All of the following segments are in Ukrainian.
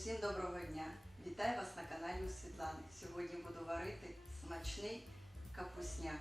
Усім доброго дня! Вітаю вас на каналі Світлани. Сьогодні буду варити смачний капусняк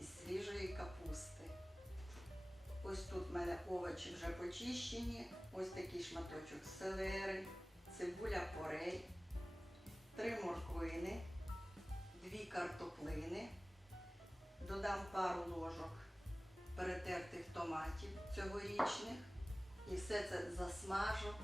із свіжої капусти. Ось тут в мене овочі вже почищені, ось такий шматочок селери, цибуля порей, три морквини, дві картоплини, додам пару ложок перетертих томатів цьогорічних і все це засмажу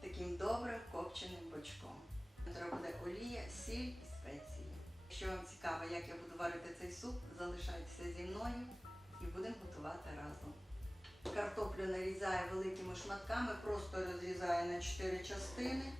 таким добрим копченим бочком. Треба буде олія, сіль і спеції. Якщо вам цікаво, як я буду варити цей суп, залишайтеся зі мною і будемо готувати разом. Картоплю нарізаю великими шматками, просто розрізаю на 4 частини.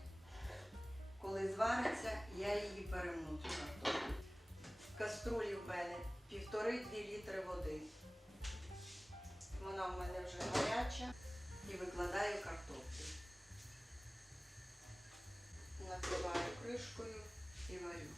Коли звариться, я її перемну цю картоплю. В каструлі в мене 1,5-2 літри води. Вона в мене вже гаряча і викладаю картоплю. Накриваю кришкою і варю.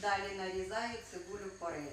Далі нарізаю цибулю порей.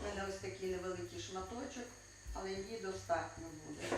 У мене ось такий невеликий шматочок, але її достатньо буде,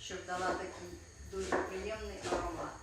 щоб дала такий дуже приємний аромат.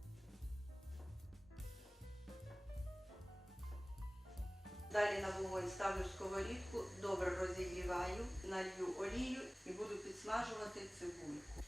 Далі на вогонь ставлю сковорідку, добре розігріваю, налью олію і буду підсмажувати цибульку.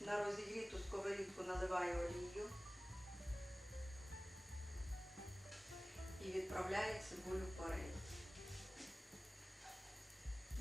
На розігріту сковорідку наливаю олію відправляю цибулю порей.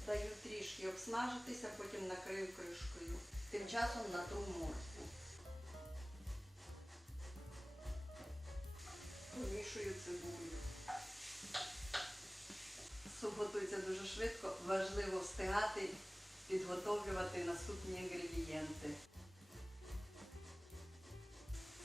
Даю трішки обсмажитися, потім накрию кришкою. Тим часом натру моркву. Помішую цибулю. Суп готується дуже швидко, важливо встигати підготовлювати наступні інгредієнти.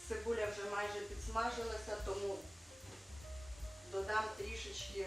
Цибуля вже майже підсмажилася, тому додам трішечки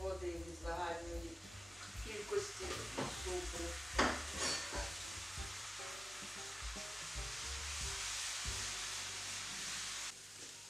води від загальної кількості супу.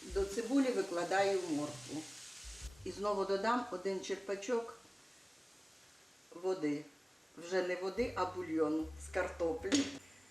До цибулі викладаю моркву. І знову додам один черпачок води. Вже не води, а бульйону з картоплі.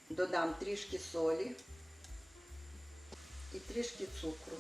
Додам трішки солі і трішки цукру.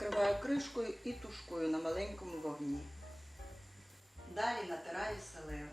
Накриваю кришкою і тушкую на маленькому вогні. Далі натираю селеру.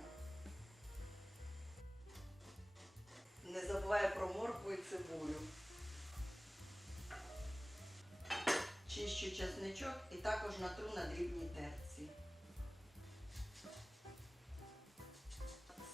Не забуваю про моркву і цибулю. Чищу чесничок і також натру на дрібній терці.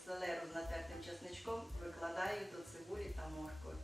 Селеру з натертим чесничком викладаю до цибулі та моркви.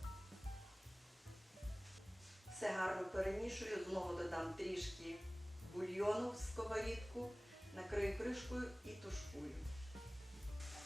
Все гарно перемішую, знову додам трішки бульйону в сковорідку, накрию кришкою і тушкую.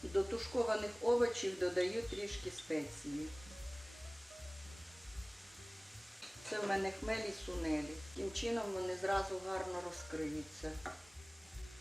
До тушкованих овочів додаю трішки спеції. Це в мене хмелі сунелі. Таким чином вони зразу гарно розкриються.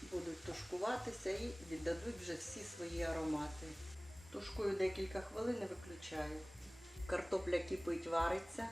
Будуть тушкуватися і віддадуть вже всі свої аромати. Тушкую декілька хвилин і виключаю. Картопля кипить, вариться.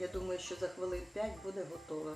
Я думаю, що за хвилин 5 буде готова.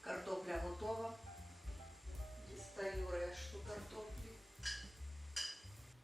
Картопля готова. Дістаю решту картоплі.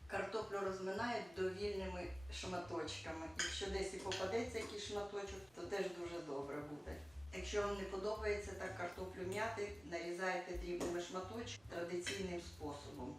Картоплю розминають довільними шматочками. Якщо десь і попадеться якийсь шматочок, то теж дуже добре буде. Якщо вам не подобається так картоплю м'яти, нарізаєте дрібними шматочками традиційним способом.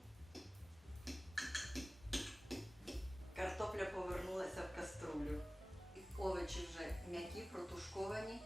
Овочі вже м'які, протушковані,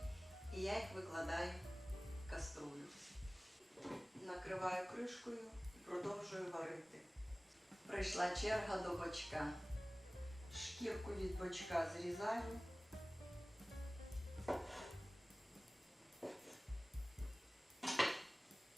і я їх викладаю в каструлю. Накриваю кришкою і продовжую варити. Прийшла черга до бочка. Шкірку від бочка зрізаю.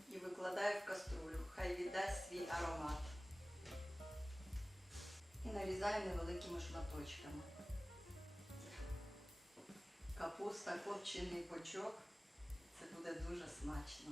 І викладаю в каструлю. Хай віддасть свій аромат. І нарізаю невеликими шматочками. Капуста, копчений бочок. Це буде дуже смачно.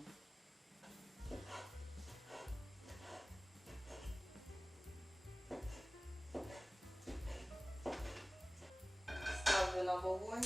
Ставлю на вогонь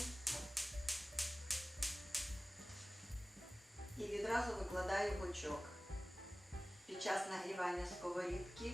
і відразу викладаю бочок. Під час нагрівання сковорідки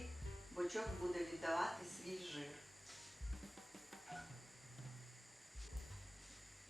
бочок буде віддавати свій жир.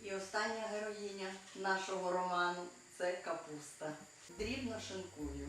І остання героїня нашого роману це капуста. Дрібно шинкую.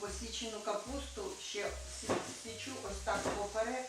Посічену капусту ще січу ось так поперек,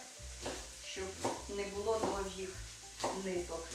щоб не було довгих ниток,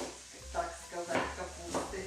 так сказати, капусти,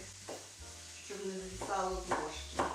щоб не звісало з ложки.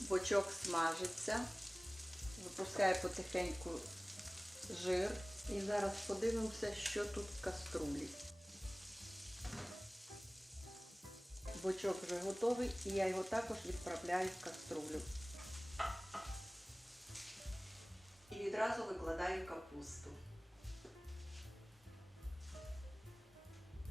Бочок смажиться, випускає потихеньку жир. І зараз подивимося, що тут в каструлі. Бочок вже готовий і я його також відправляю в каструлю. І відразу викладаю капусту.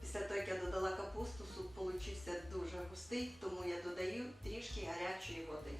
Після того, як я додала капусту, суп получився дуже густий, тому я додаю трішки гарячої води.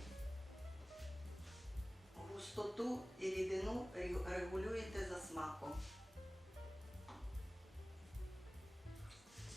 Густоту і рідину регулюєте за смаком.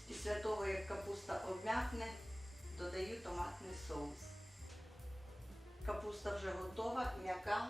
Після того, як капуста обм'якне, додаю томатний соус. Капуста вже готова, м'яка.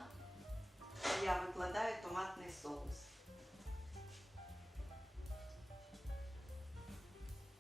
Я викладаю томатний соус.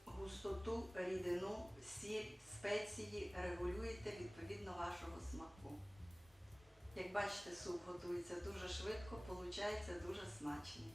Густоту, рідину, сіль, спеції регулюєте Як бачите, суп готується дуже швидко, виходить дуже смачний.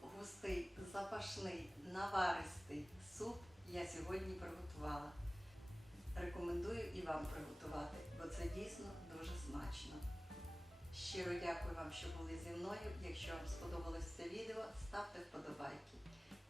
Густий, запашний, наваристий суп я сьогодні приготувала. Рекомендую і вам приготувати, бо це дійсно дуже смачно. Щиро дякую вам, що були зі мною. Якщо вам сподобалось це відео, ставте вподобайки.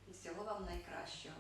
І всього вам найкращого.